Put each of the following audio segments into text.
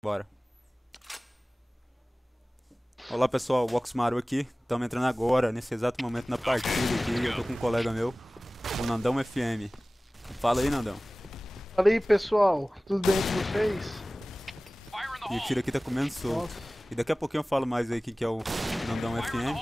Bora. Olá pessoal, o Oxmaru aqui. Estamos entrando agora, nesse exato momento, na partida aqui. Eu tô com um colega meu, o Nandão FM. Fala aí, Nandão. Fala aí pessoal, tudo bem com vocês? E o tiro aqui tá comendo solto. E daqui a pouquinho eu falo mais aí que que é o Nandão FM.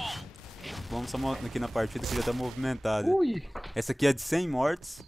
Vamos só aqui na partida que já tá movimentada. Ui, Essa aqui é de 100 mortes.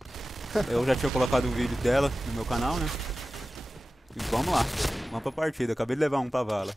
Eu já tinha colocado um vídeo dela no meu canal, né? E vamos lá. Vamos pra partida. Acabei de levar um pra vala.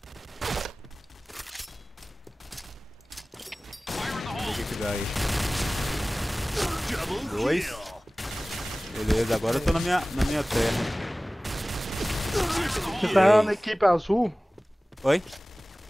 O que, que dá aí. Dois. Beleza, agora eu tô na minha, na minha terra. você tá na equipe azul? Oi?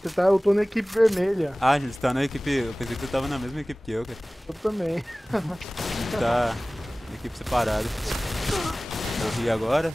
Você tá, eu tô na equipe vermelha. Ah, a gente tá na equipe. Eu pensei que você tava na mesma equipe que eu, cara. Eu também. A gente tá na equipe separada. Morri agora.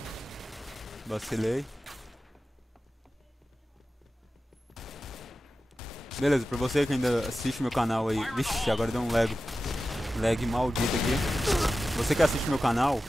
Vacilei. Beleza, pra você que ainda assiste meu canal aí. Vixe, agora deu um lag. Lag maldito aqui. Você que assiste meu canal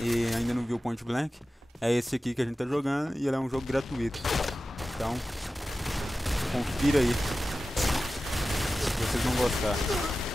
e ainda não viu o Point Blank, é esse aqui que a gente tá jogando e ele é um jogo gratuito. Então, confira aí. Vocês vão gostar.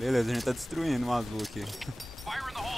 Beleza, a gente tá destruindo o azul aqui.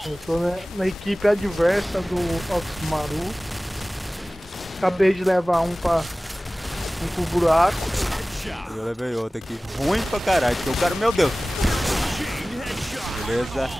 Eu tô na, na equipe adversa do Oxmaru. Acabei de levar um pra. um pro buraco. Eu levei outro aqui. Ruim pra caralho, porque o cara, meu Deus. Beleza.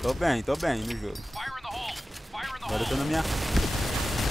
Tô bem, tô bem no jogo. Agora eu tô na minha.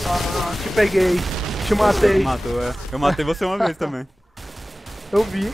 Ah, te peguei. Te matei. Matou, é. Eu matei você uma vez também. Eu vi.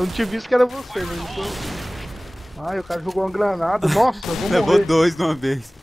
Eu não tinha visto que era você, mas eu tô... Ai, o cara jogou uma granada. Nossa, vou Levou morrer. dois de uma vez.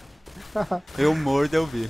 Eu morto, eu vi.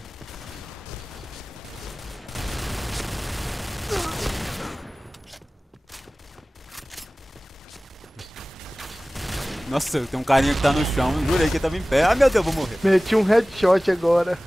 Nossa, tem um carinha que tá no chão. Jurei que ele tava em pé. Ah, meu Deus, eu vou morrer. Meti um headshot agora.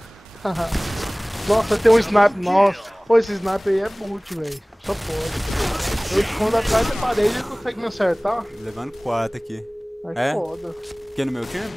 Nossa, tem um sniper. Nossa, pô, esse sniper aí é boot, velho. Só pode. Eu escondo atrás da parede e consegue me acertar. Levando quatro aqui. Aí É? foda. Aqui no meu time?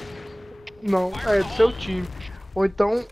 Não, é do seu time. Ou então.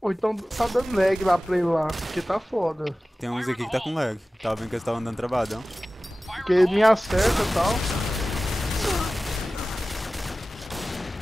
Ou então tá dando lag lá pra ele lá. Porque tá foda. Tem uns aqui que tá com lag. Tava vendo que eles estavam andando travadão. Porque ele me acerta e tal.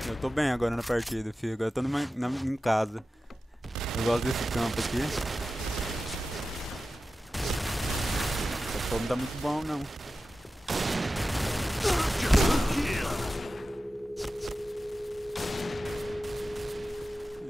Eu tô bem agora na partida, filho. Agora eu tô numa, na- em casa. Eu gosto desse campo aqui. Não tá muito bom, não.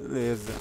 Beleza.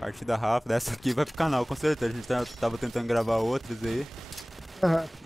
Partida rápida. Essa aqui vai pro canal, com certeza. A gente tá- tava tentando gravar outras aí.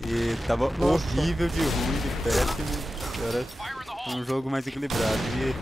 E tava Nossa. horrível de ruim, de péssimo. Era um jogo mais equilibrado. E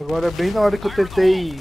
Agora bem na hora que eu tentei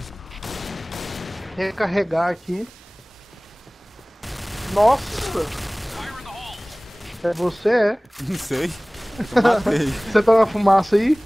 recarregar aqui. Nossa! É você, é? não sei. Eu matei. Você tá na fumaça aí?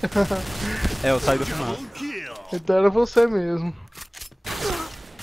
é, eu saí da fumaça. Então era você mesmo.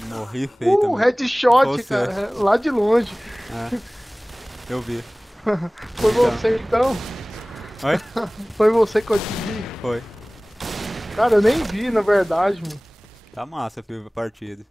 Morri feio Uh, também. headshot, Você. cara. Lá de longe. É. Eu vi. Foi Então. você então? Oi? Foi você que eu te vi? Foi. Cara, eu nem vi, na verdade, mano. Tá massa, filho, a partida.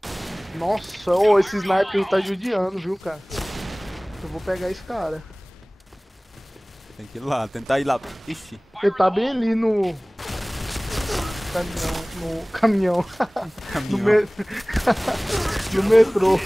Nossa, ô, esse sniper tá judiando, viu, cara? Eu vou pegar esse cara. Tem que ir lá, tentar ir lá. Ixi, Ele tá bem ali no. Caminhão. No caminhão. no, caminhão. me... no metrô.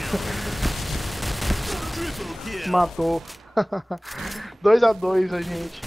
Matou. 2x2 a gente.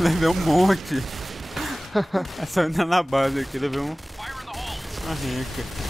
Levei um monte. É só entrar na base aqui, levei um. Uma rica.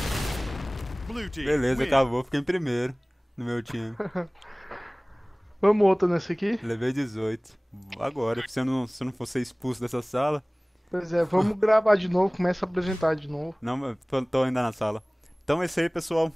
Beleza, acabou. Fiquei em primeiro no meu time. Vamos outra nessa aqui? Levei 18. Agora, se eu não, se eu não fosse expulso dessa sala. Pois é, vamos gravar de novo, começa a apresentar de novo. Não, tô, tô ainda na sala. Então é isso aí, pessoal.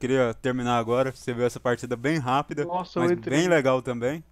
Queria terminar agora. Você viu essa partida bem rápida, Nossa, eu mas entrei. bem legal também.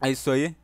É isso aí.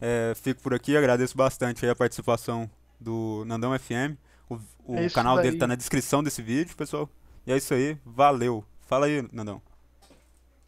É, fico por aqui. Agradeço bastante aí a participação do Nandão FM. O, o É canal dele daí. tá na descrição desse vídeo, pessoal. E é isso aí. Valeu. Fala aí, Nandão.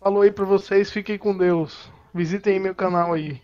Falou aí pra vocês, fiquem com Deus. Visitem meu canal aí.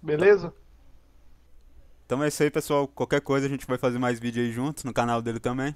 Beleza? Então é isso aí, pessoal. Qualquer coisa a gente vai fazer mais vídeo aí juntos no canal dele também.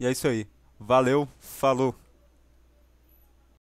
E é isso aí. Valeu, falou!